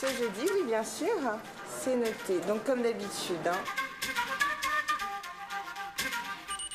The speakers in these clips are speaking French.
Ce jeudi, oui, bien sûr. C'est noté. Donc, comme d'habitude. hein.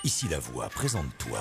Ici la voix, présente-toi.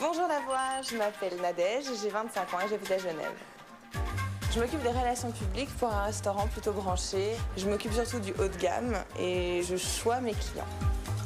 Bonjour la voix, je m'appelle Nadège, j'ai 25 ans et j'habite à Genève. Je m'occupe des relations publiques pour un restaurant plutôt branché. Je m'occupe surtout du haut de gamme et je choisis mes clients.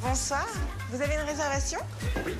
Bonsoir, vous avez une réservation? Oui.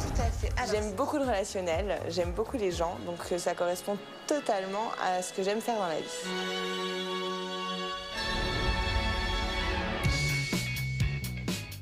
Tout à fait. J'aime beaucoup le relationnel, j'aime beaucoup les gens, donc euh, ça correspond totalement à ce que j'aime faire dans la vie.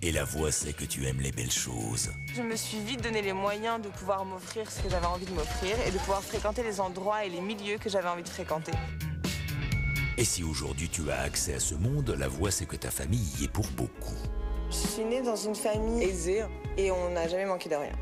Et la voix sait que tu aimes les belles choses. Je me suis vite donné les moyens de pouvoir m'offrir ce que j'avais envie de m'offrir et de pouvoir fréquenter les endroits et les milieux que j'avais envie de fréquenter. Et si aujourd'hui tu as accès à ce monde, la voix sait que ta famille y est pour beaucoup. Je suis née dans une famille aisée et on n'a jamais manqué de rien.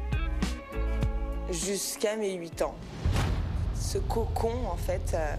Jusqu'à mes 8 ans. Ce cocon, en fait, euh,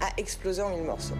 a explosé en mille morceaux.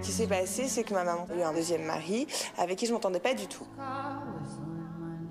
Ce qui s'est passé, c'est que ma maman a eu un deuxième mari avec qui je m'entendais pas du tout.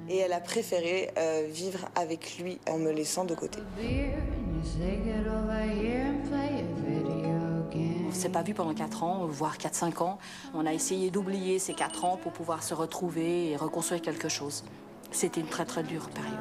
Et elle a préféré euh, vivre avec lui en me laissant de côté. On ne s'est pas vu pendant 4 ans, voire 4-5 ans. On a essayé d'oublier ces 4 ans pour pouvoir se retrouver et reconstruire quelque chose. C'était une très très dure période.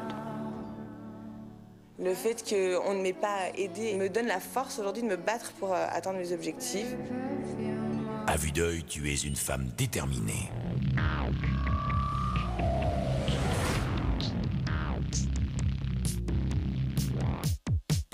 Le fait qu'on ne m'ait pas aidé me donne la force aujourd'hui de me battre pour euh, atteindre mes objectifs. À vue d'œil, tu es une femme déterminée.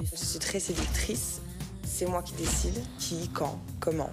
Je suis très séductrice. C'est moi qui décide qui, quand, comment.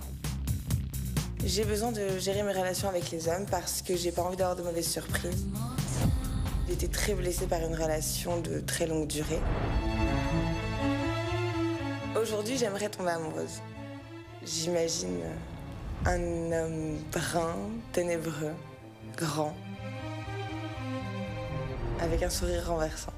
J'ai besoin de gérer mes relations avec les hommes parce que j'ai pas envie d'avoir de mauvaises surprises. J'ai été très blessée par une relation de très longue durée. Aujourd'hui, j'aimerais tomber amoureuse. J'imagine un homme brun, ténébreux, grand, avec un sourire renversant.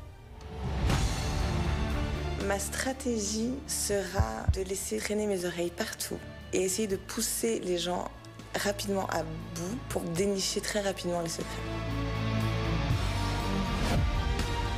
Ma stratégie sera de laisser traîner mes oreilles partout et essayer de pousser les gens rapidement à bout pour dénicher très rapidement les secrets.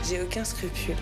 J'ai aucun scrupule.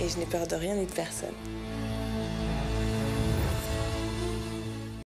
Et je n'ai peur de rien ni de personne.